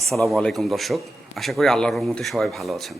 আসসালামু আলাইকুম দর্শক, আশা করি আল্লাহর রহমতে সবাই ভালো আছেন।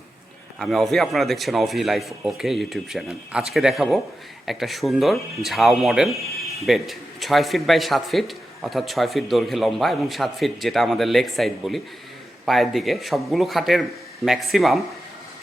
আমি অভি, আপনারা দেখছেন Abhi life okay YouTube channel. আজকে দেখাবো একটা সুন্দর ঝাও মডেল বেড। ছয় ফিট বাই সাত ফিট, অর্থাৎ ছয় ফিট দৈর্ঘ্যে লম্বা এবং সাত ফিট যেটা আমাদের লেগ সাইড বলি, পায়ের দিকে। সবগুলো খাটের ম্যাক্সিমাম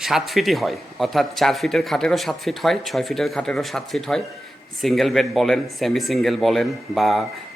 সাত ফিটই হয়, অর্থাৎ চার ফিটের খাটেরও সাত ফিট হয়, ছয় ফিটের খাটেরও সাত ফিট হয়। সিঙ্গেল বেড বলেন সেমি সিঙ্গেল বলেন বা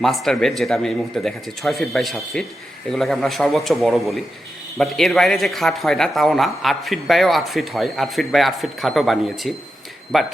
মাস্টার বেড যেটা আমি এই মুহূর্তে দেখাচ্ছি, ছয় ফিট বাই সাত ফিট এগুলোকে আমরা সর্বোচ্চ বড় বলি। বাট এর বাইরে যে খাট হয় না, তাও না, আট ফিট বাইও আট ফিট হয়। আট ফিট বাই আট ফিট খাটও বানিয়েছি। বাট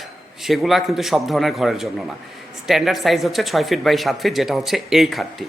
সেগুলা কিন্তু সব ধরনের ঘরের জন্য না। স্ট্যান্ডার্ড সাইজ হচ্ছে ছয় ফিট বাই সাত ফিট যেটা হচ্ছে এই খাটটি।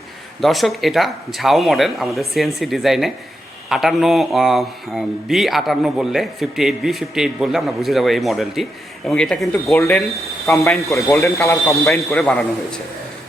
দর্শক, এটা ঝাও মডেল আমাদের সিএনসি ডিজাইনে আটান্ন বি আটান্ন বললে fifty eight B fifty eight বললে আমরা বুঝে যাব এই মডেলটি এবং এটা কিন্তু গোল্ডেন কম্বাইন করে গোল্ডেন কালার কম্বাইন করে বানানো হয়েছে।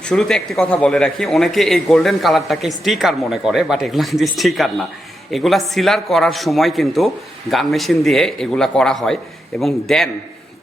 শুরুতে একটি কথা বলে রাখি, অনেকে এই গোল্ডেন কালারটাকে স্টিকার মনে করে বাট এগুলো কিন্তু স্টিকার না। এগুলা সিলার করার সময় কিন্তু গান মেশিন দিয়ে এগুলা করা হয়। এবং দেন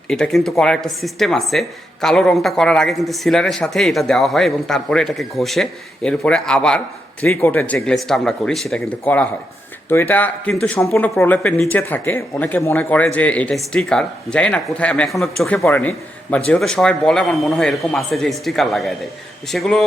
এটা কিন্তু করার একটা সিস্টেম আছে। কালো রংটা করার আগে কিন্তু সিলারের সাথে এটা দেওয়া হয় এবং তারপরে এটাকে ঘষে, এর উপরে আবার থ্রি কোটের যে গ্লেসটা আমরা করি, সেটা কিন্তু করা হয়। তো এটা কিন্তু সম্পূর্ণ প্রলেপের নিচে থাকে। অনেকে মনে করে যে এটা স্টিকার জানি না কোথায়, আমি এখনও চোখে পড়েনি বাট যেহেতু সবাই বলে, আমার মনে হয় এরকম আছে যে স্টিকার লাগায় দেয়। সেগুলো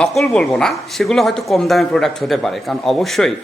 নকল বলব না, সেগুলো হয়তো কম দামে প্রোডাক্ট হতে পারে, কারণ অবশ্যই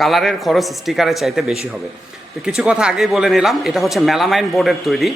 কালারের খরচ স্টিকারের চাইতে বেশি হবে। তো কিছু কথা আগেই বলে নিলাম, এটা হচ্ছে মেলামাইন বোর্ডের তৈরি,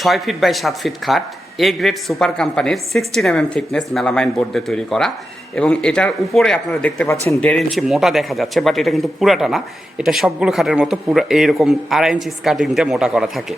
ছয় ফিট বাই সাত ফিট খাট এ গ্রেড সুপার কোম্পানির sixteen M M thickness melamine board তৈরি করা। এবং এটার উপরে আপনারা দেখতে পাচ্ছেন দেড় ইঞ্চি মোটা দেখা যাচ্ছে বাট এটা কিন্তু পুরাটা না। এটা সবগুলো খাটের মতো পুরো এইরকম আড়াই ইঞ্চি স্কার্টিং দিয়ে মোটা করা থাকে।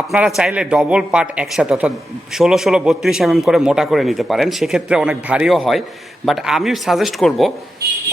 আপনারা চাইলে ডবল পার্ট একসাথে, অর্থাৎ ষোলো ষোলো বত্রিশ এম করে মোটা করে নিতে পারেন। সেক্ষেত্রে অনেক ভারীও হয় বাট আমি সাজেস্ট করব,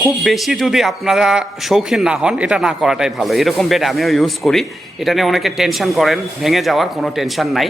খুব বেশি যদি আপনারা শৌখিন না হন, এটা না করাটাই ভালো। এরকম বেড আমিও ইউজ করি। এটা নিয়ে অনেকে টেনশন করেন, ভেঙে যাওয়ার কোনো টেনশন নাই।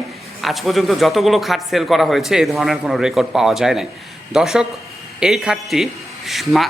আজ পর্যন্ত যতগুলো খাট সেল করা হয়েছে এই ধরনের কোনো রেকর্ড পাওয়া যায় নাই। দর্শক এই খাটটি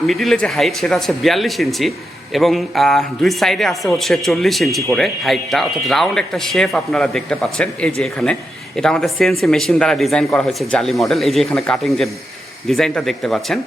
মিডিলে যে হাইট সেটা হচ্ছে বিয়াল্লিশ ইঞ্চি এবং দুই সাইডে আছে হচ্ছে চল্লিশ ইঞ্চি করে হাইটটা অর্থাৎ রাউন্ড একটা শেপ আপনারা দেখতে পাচ্ছেন। এই যে এখানে, এটা আমাদের সিএনসি মেশিন দ্বারা ডিজাইন করা হয়েছে জালি মডেল এই যে এখানে কাটিং যে ডিজাইনটা দেখতে পাচ্ছেন,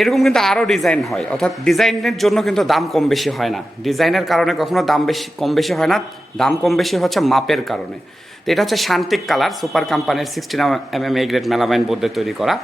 এরকম কিন্তু আরও ডিজাইন হয়। অর্থাৎ ডিজাইনের জন্য কিন্তু দাম কম বেশি হয় না। ডিজাইনের কারণে কখনো দাম বেশি কম বেশি হয় না। দাম কম বেশি হচ্ছে মাপের কারণে। তো এটা হচ্ছে শান্তিক কালার সুপার কোম্পানির sixteen M M A grade melamine বোর্ডে তৈরি করা।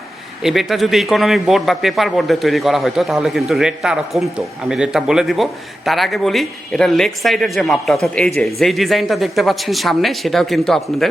এই বেডটা যদি ইকোনমিক বোর্ড বা পেপার বোর্ডে তৈরি করা হতো তাহলে কিন্তু রেটটা আরও কমতো। আমি রেটটা বলে দিব। তার আগে বলি, এটা লেগ সাইডের যে মাপটা, অর্থাৎ এই যে, যেই ডিজাইনটা দেখতে পাচ্ছেন সামনে, সেটাও কিন্তু আপনাদের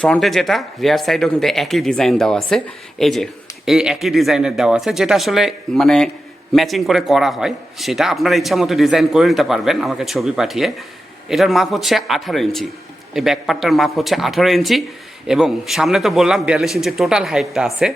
ফ্রন্টে যেটা রেয়ার সাইডেও কিন্তু একই ডিজাইন দেওয়া আছে। এই যে, এই একই ডিজাইনের দেওয়া আছে, যেটা আসলে মানে ম্যাচিং করে করা হয়, সেটা আপনারা ইচ্ছা মতো ডিজাইন করে নিতে পারবেন, আমাকে ছবি পাঠিয়ে। এটার মাপ হচ্ছে আঠারো ইঞ্চি। এই ব্যাকপার্টটার মাপ হচ্ছে আঠারো ইঞ্চি। এবং সামনে তো বললাম বিয়াল্লিশ ইঞ্চি টোটাল হাইটটা আছে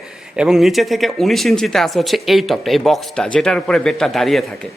এবং নিচে থেকে উনিশ ইঞ্চিতে আছে হচ্ছে এই টপটা এই বক্সটা যেটার উপরে বেডটা দাঁড়িয়ে থাকে।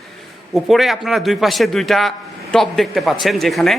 উপরে আপনারা দুই পাশে দুইটা টপ দেখতে পাচ্ছেন, যেখানে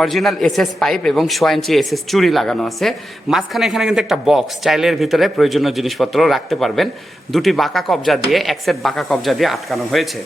অরিজিনাল এসএস পাইপ এবং সোয়া ইঞ্চি এসএস চুরি লাগানো আছে। মাঝখানে এখানে কিন্তু একটা বক্স চাইলের ভিতরে প্রয়োজনীয় জিনিসপত্র রাখতে পারবেন। দুটি বাঁকা কবজা দিয়ে, এক সেট বাঁকা কবজা দিয়ে আটকানো হয়েছে।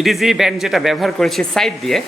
ইডিজি ব্যান্ড যেটা ব্যবহার করেছি সাইড দিয়ে,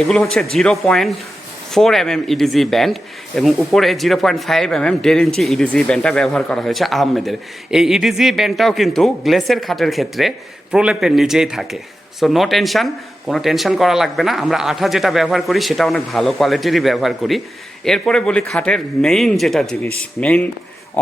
এগুলো হচ্ছে zero point four M M edge band এবং উপরে zero point five M M দেড় ইঞ্চি ইডিজি ব্যান্ডটা ব্যবহার করা হয়েছে আহমেদের। এই ইডিজি ব্যান্ডটাও কিন্তু গ্লেসের খাটের ক্ষেত্রে প্রলেপের নিচেই থাকে। সো নো টেনশন কোনো টেনশন করা লাগবে না। আমরা আঠা যেটা ব্যবহার করি, সেটা অনেক ভালো কোয়ালিটিরই ব্যবহার করি। এরপরে বলি খাটের মেইন যেটা জিনিস মেইন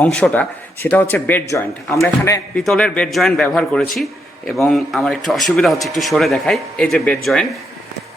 অংশটা, সেটা হচ্ছে বেড জয়েন্ট আমরা এখানে পিতলের বেড জয়েন্ট ব্যবহার করেছি এবং আমার একটু অসুবিধা হচ্ছে, একটু সরে দেখাই। এই যে বেড জয়েন্ট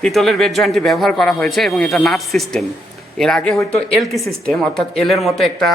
পিতলের বেড জয়েন্টটি ব্যবহার করা হয়েছে এবং এটা নাট সিস্টেম। এর আগে হয়তো এলকি সিস্টেম, অর্থাৎ এলের মতো একটা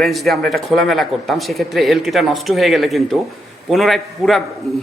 রেঞ্জ দিয়ে আমরা এটা খোলামেলা করতাম, সেক্ষেত্রে এলকিটা নষ্ট হয়ে গেলে কিন্তু পুনরায় পুরা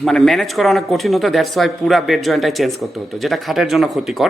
মানে ম্যানেজ করা অনেক কঠিন হতো, দ্যাটস ওয়াই পুরা বেড জয়েন্টটাই চেঞ্জ করতে হতো, যেটা খাটের জন্য ক্ষতিকর।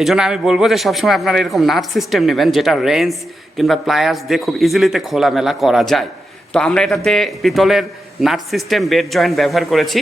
এই জন্য আমি বলব যে সবসময় আপনারা এরকম নাট সিস্টেম নেবেন, যেটা রেঞ্জ কিংবা প্লায়ার্স দিয়ে খুব ইজিলিতে খোলামেলা করা যায়। তো আমরা এটাতে পিতলের নাট সিস্টেম বেড জয়েন্ট ব্যবহার করেছি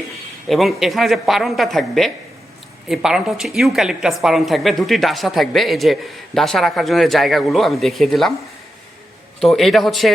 এবং এখানে যে পারনটা থাকবে এই পালনটা হচ্ছে ইউক্যালিপটাস পালন থাকবে, দুটি ডাসা থাকবে, এই যে ডাসা রাখার জন্য জায়গাগুলো আমি দেখিয়ে দিলাম। তো এইটা হচ্ছে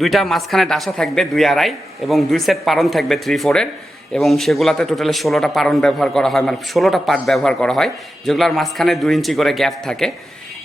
দুইটা মাঝখানে ডাসা থাকবে, দুই আড়াই, এবং দুই সেট পারন থাকবে থ্রি ফোরের এবং সেগুলাতে টোটালি ষোলোটা পারন ব্যবহার করা হয় মানে ষোলোটা পার্ট ব্যবহার করা হয়, যেগুলোর মাঝখানে দুই ইঞ্চি করে গ্যাপ থাকে।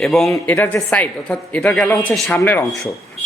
এবং এটার যে সাইড অর্থাৎ এটা গেল হচ্ছে সামনের অংশ।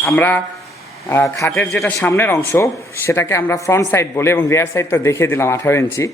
আমরা খাটের যেটা সামনের অংশ, সেটাকে আমরা ফ্রন্ট সাইড বলি, এবং রিয়ার সাইড তো দেখিয়ে দিলাম আঠারো ইঞ্চি।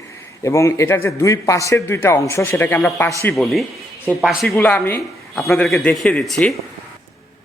এবং এটার যে দুই পাশের দুইটা অংশ সেটাকে আমরা পাশি বলি, সেই পাশিগুলো আমি আপনাদেরকে দেখিয়ে দিচ্ছি।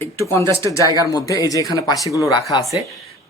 একটু কনজাস্টেড জায়গার মধ্যে এই যে এখানে পাশিগুলো রাখা আছে,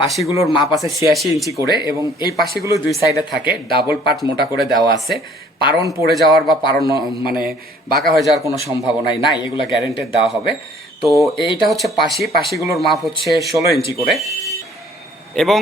পাশিগুলোর মাপ আছে ছিয়াশি ইঞ্চি করে এবং এই পাশিগুলো দুই সাইডে থাকে, ডাবল পার্ট মোটা করে দেওয়া আছে। পারণ পড়ে যাওয়ার বা পারণ মানে বাঁকা হয়ে যাওয়ার কোনো সম্ভাবনাই নাই, এগুলো গ্যারেন্টেড দেওয়া হবে। তো এইটা হচ্ছে পাশি, পাশিগুলোর মাপ হচ্ছে ষোলো ইঞ্চি করে। এবং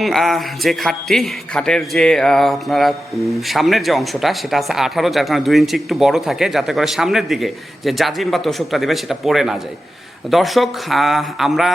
যে খাটটি, খাটের যে আপনারা সামনের যে অংশটা, সেটা আছে আঠারো, যার কারণে দুই ইঞ্চি একটু বড় থাকে, যাতে করে সামনের দিকে যে জাজিম বা তোষকটা দেবে সেটা পড়ে না যায়। দর্শক আমরা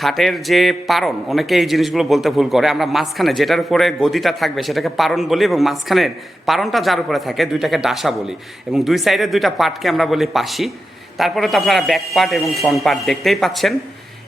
খাটের যে পারণ, অনেকে এই জিনিসগুলো বলতে ভুল করে, আমরা মাঝখানে যেটার উপরে গদিটা থাকবে, সেটাকে পারণ বলি এবং মাঝখানের পারণটা যার উপরে থাকে, দুইটাকে ডাসা বলি এবং দুই সাইডের দুইটা পার্টকে আমরা বলি পাশি। তারপরে তো আপনারা ব্যাক পার্ট এবং ফ্রন্ট পার্ট দেখতেই পাচ্ছেন।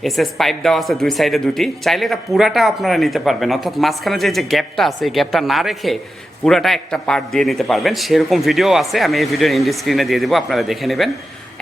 এসএস পাইপ দেওয়া আছে দুই সাইডে দুটি। চাইলে এটা পুরাটা আপনারা নিতে পারবেন। অর্থাৎ মাঝখানে যে যে গ্যাপটা আছে, এই গ্যাপটা না রেখে পুরাটা একটা পার্ট দিয়ে নিতে পারবেন। সেরকম ভিডিও আছে, আমি এই ভিডিও ইন্ডি স্ক্রিনে দিয়ে দেবো, আপনারা দেখে নেবেন।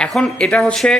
এখন এটা হচ্ছে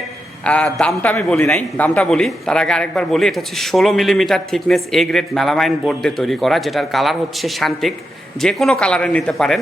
দামটা আমি বলি নাই, দামটা বলি। তার আগে আরেকবার বলি, এটা হচ্ছে ষোলো millimetre thickness A grade melamine board দিয়ে তৈরি করা, যেটার কালার হচ্ছে শান্তিক। যে কোনো কালারের নিতে পারেন।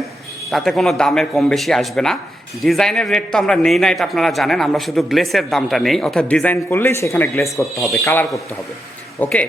তাতে কোনো দামের কম বেশি আসবে না। ডিজাইনের রেট তো আমরা নেই না, এটা আপনারা জানেন। আমরা শুধু গ্লেসের দামটা নেই, অর্থাৎ ডিজাইন করলেই সেখানে গ্লেস করতে হবে কালার করতে হবে। ওকে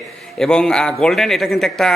এবং গোল্ডেন এটা কিন্তু একটা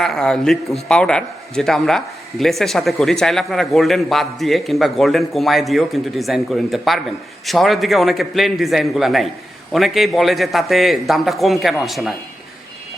লিক পাউডার যেটা আমরা গ্লেসের সাথে করি। চাইলে আপনারা গোল্ডেন বাদ দিয়ে কিংবা গোল্ডেন কমায় দিয়েও কিন্তু ডিজাইন করে নিতে পারবেন। শহরের দিকে অনেকে প্লেন ডিজাইনগুলো নেয়। অনেকেই বলে যে তাতে দামটা কম কেন আসে না?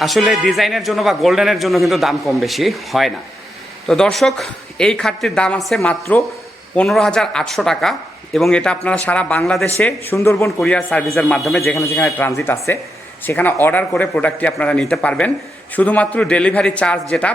আসলে ডিজাইনের জন্য বা গোল্ডেনের জন্য কিন্তু দাম কম বেশি হয় না। তো দর্শক এই খাটটির দাম আছে মাত্র পনেরো হাজার আটশো টাকা এবং এটা আপনারা সারা বাংলাদেশে সুন্দরবন কোরিয়ার সার্ভিসের মাধ্যমে যেখানে যেখানে ট্রানজিট আছে, সেখানে অর্ডার করে প্রোডাক্টটি আপনারা নিতে পারবেন। শুধুমাত্র ডেলিভারি চার্জ যেটা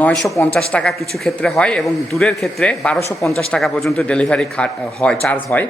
নয়শো পঞ্চাশ টাকা কিছু ক্ষেত্রে হয় এবং দূরের ক্ষেত্রে বারোশো পঞ্চাশ টাকা পর্যন্ত ডেলিভারি হয় চার্জ হয়।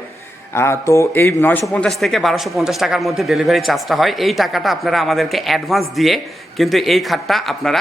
তো এই নয়শো পঞ্চাশ থেকে বারোশো পঞ্চাশ টাকার মধ্যে ডেলিভারি চার্জটা হয়। এই টাকাটা আপনারা আমাদেরকে অ্যাডভান্স দিয়ে কিন্তু এই খাটটা আপনারা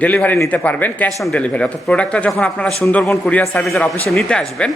ডেলিভারি নিতে পারবেন, ক্যাশ অন ডেলিভারি। অর্থাৎ প্রোডাক্টটা যখন আপনারা সুন্দরবন কুরিয়ার সার্ভিসের অফিসে নিতে আসবেন,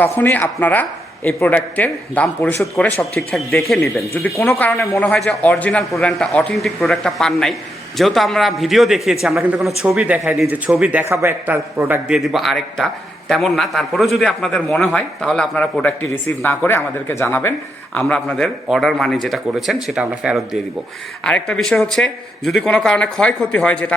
তখনই আপনারা এই প্রোডাক্টের দাম পরিশোধ করে সব ঠিকঠাক দেখে নেবেন। যদি কোনো কারণে মনে হয় যে অরিজিনাল প্রোডাক্টটা, অথেন্টিক প্রোডাক্টটা পান নাই, যেহেতু আমরা ভিডিও দেখিয়েছি, আমরা কিন্তু কোনো ছবি দেখাইনি যে ছবি দেখাবো একটা প্রোডাক্ট দিয়ে দিব আরেকটা তেমন না, তারপরেও যদি আপনাদের মনে হয়, তাহলে আপনারা প্রোডাক্টটি রিসিভ না করে আমাদেরকে জানাবেন। আমরা আপনাদের অর্ডার মানি যেটা করেছেন, সেটা আমরা ফেরত দিয়ে দিব। আরেকটা বিষয় হচ্ছে, যদি কোনো কারণে ক্ষয়ক্ষতি হয়, যেটা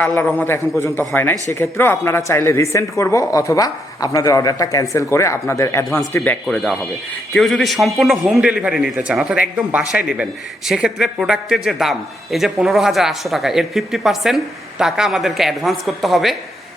আল্লাহ রহমতে এখন পর্যন্ত হয় নাই, সেক্ষেত্রেও আপনারা চাইলে রিসেন্ট করব, অথবা আপনাদের অর্ডারটা ক্যান্সেল করে আপনাদের অ্যাডভান্সটি ব্যাক করে দেওয়া হবে। কেউ যদি সম্পূর্ণ হোম ডেলিভারি নিতে চান, অর্থাৎ একদম বাসায় নেবেন, সেক্ষেত্রে প্রোডাক্টের যে দাম, এই যে পনেরো হাজার আটশো টাকা, এর ফিফটি পার্সেন্ট টাকা আমাদেরকে অ্যাডভান্স করতে হবে।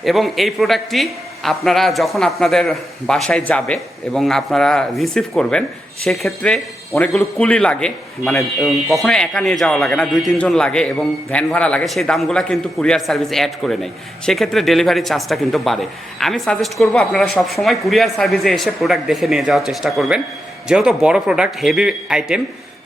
এবং এই প্রোডাক্টটি আপনারা যখন আপনাদের বাসায় যাবে এবং আপনারা রিসিভ করবেন, সেক্ষেত্রে অনেকগুলো কুলি লাগে। মানে কখনোই একা নিয়ে যাওয়া লাগে না দুই তিনজন লাগে এবং ভ্যান ভাড়া লাগে, সেই দামগুলো কিন্তু কুরিয়ার সার্ভিস অ্যাড করে নেয়। সেক্ষেত্রে ডেলিভারি চার্জটা কিন্তু বাড়ে। আমি সাজেস্ট করব আপনারা সবসময় কুরিয়ার সার্ভিসে এসে প্রোডাক্ট দেখে নিয়ে যাওয়ার চেষ্টা করবেন। যেহেতু বড় প্রোডাক্ট হেভি আইটেম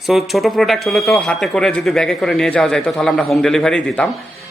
সো ছোটো প্রোডাক্ট হলে তো হাতে করে যদি ব্যাগে করে নিয়ে যাওয়া যায়, তো তাহলে আমরা হোম ডেলিভারি দিতাম।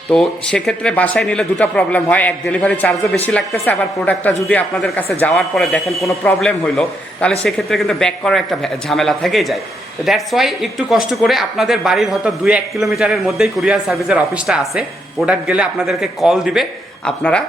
তো সেক্ষেত্রে বাসায় নিলে দুটো প্রবলেম হয়। এক ডেলিভারি চার্জও বেশি লাগতেছে, আবার প্রোডাক্টটা যদি আপনাদের কাছে যাওয়ার পরে দেখেন কোনো প্রবলেম হইল, তাহলে সেক্ষেত্রে কিন্তু ব্যাক করার একটা ঝামেলা থেকেই যায়। তো দ্যাটস ওয়াই একটু কষ্ট করে আপনাদের বাড়ির হয়তো দুই এক কিলোমিটারের মধ্যেই কুরিয়ার সার্ভিসের অফিসটা আছে। প্রোডাক্ট গেলে আপনাদেরকে কল দিবে, আপনারা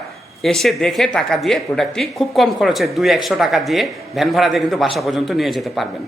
এসে দেখে টাকা দিয়ে প্রোডাক্টটি খুব কম খরচে দুই একশো টাকা দিয়ে ভ্যান ভাড়া দিয়ে কিন্তু বাসা পর্যন্ত নিয়ে যেতে পারবেন।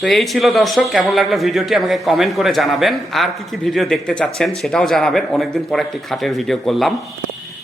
তো এই ছিল দর্শক, কেমন লাগল ভিডিওটি আমাকে কমেন্ট করে জানাবেন। আর কি কি ভিডিও দেখতে চাচ্ছেন সেটাও জানাবেন। অনেকদিন পর একটি খাটের ভিডিও করলাম।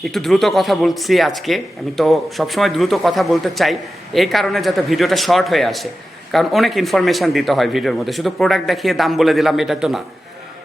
একটু দ্রুত কথা বলছি আজকে। আমি তো সবসময় দ্রুত কথা বলতে চাই। এই কারণে যাতে ভিডিওটা শর্ট হয়ে আসে। কারণ অনেক ইনফরমেশন দিতে হয় ভিডিওর মধ্যে। শুধু প্রোডাক্ট দেখিয়ে দাম বলে দিলাম, এটা তো না।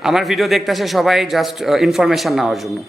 আমার ভিডিও দেখতে আসে সবাই জাস্ট ইনফরমেশন নেওয়ার জন্য।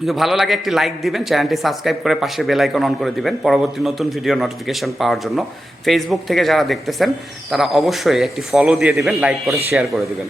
যদি ভালো লাগে একটি লাইক দিবেন চ্যানেলটি সাবস্ক্রাইব করে পাশে বেলাইকন অন করে দিবেন। পরবর্তী নতুন ভিডিও নোটিফিকেশন পাওয়ার জন্য ফেসবুক থেকে যারা দেখতেছেন, তারা অবশ্যই একটি ফলো দিয়ে দিবেন লাইক করে শেয়ার করে দিবেন।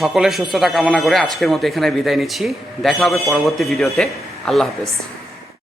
সকলের সুস্থতা কামনা করে আজকের মতো এখানে বিদায় নিচ্ছি। দেখা হবে পরবর্তী ভিডিওতে আল্লাহ হাফেজ।